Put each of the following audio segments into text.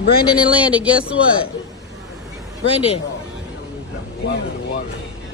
Brendan and Landon, guess what? Brendan.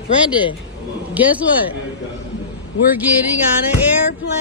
Brendan, guess what? We're getting on an airplane.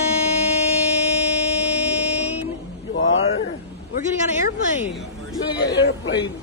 You are? We're getting on an airplane. You're getting an airplane.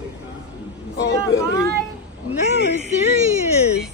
Oh, Billy. No, it's serious.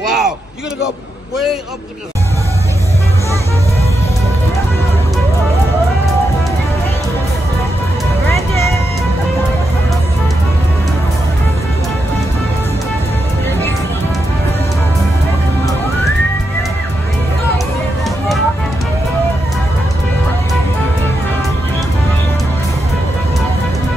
Wow, you're gonna go way up to the